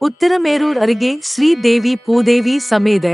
உத்திரமேரூர் அருகே ஸ்ரீ தேவி பூதேவி சமேத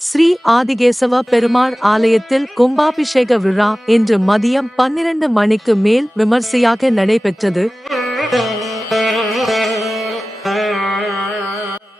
ஸ்ரீ ஆதிகேசவ பெருமாள் ஆலயத்தில் கும்பாபிஷேக விழா இன்று மதியம் பன்னிரண்டு மணிக்கு மேல் விமர்சையாக நடைபெற்றது.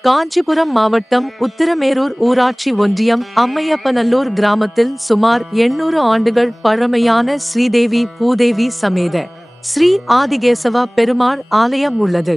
காஞ்சிபுரம் மாவட்டம் உத்திரமேரூர் ஊராட்சி ஒன்றியம் அம்மையப்பநல்லூர் கிராமத்தில் சுமார் எண்ணூறு ஆண்டுகள் பழமையான ஸ்ரீதேவி பூதேவி சமேத ஸ்ரீ ஆதிகேசவ பெருமாள் ஆலயம் உள்ளது.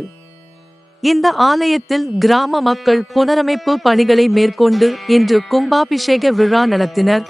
இந்த ஆலயத்தில் கிராம மக்கள் புனரமைப்பு பணிகளை மேற்கொண்டு இன்று கும்பாபிஷேக விழா நடத்தினர்.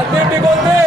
Atlético de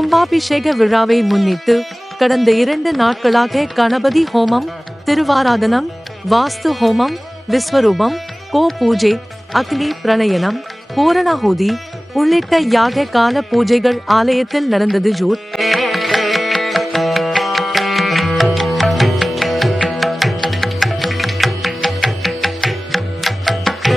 கும்பாபிஷேக விழாவை முன்னிட்டு கடந்த இரண்டு நாட்களாக கணபதி ஹோமம் திருவாராதனம் வாஸ்து ஹோமம் விஸ்வரூபம் கோ பூஜை அக்னி பிரணயனம் பூரணாகுதி உள்ளிட்ட யாக கால பூஜைகள் ஆலயத்தில் நடந்தது ஜூட்.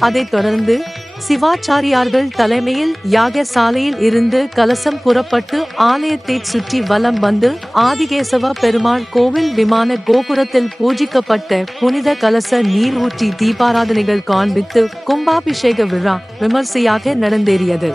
அதைத் தொடர்ந்து சிவாச்சாரியார்கள் தலைமையில் யாக சாலையில் இருந்து கலசம் புறப்பட்டு ஆலயத்தை சுற்றி வலம் வந்து ஆதிகேசவ பெருமாள் கோவில் விமான கோபுரத்தில் பூஜிக்கப்பட்ட புனித கலச நீர் ஊற்றி தீபாராதனைகள் காண்பித்து கும்பாபிஷேக விழா விமர்சையாக நடந்தேறியது.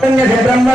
பிரம்ம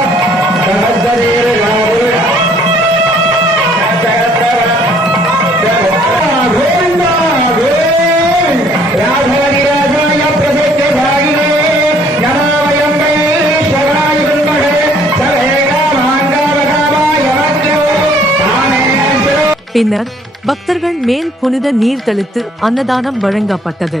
பின்னர் பக்தர்கள் மேல் புனித நீர் தெளித்து அன்னதானம் வழங்கப்பட்டது.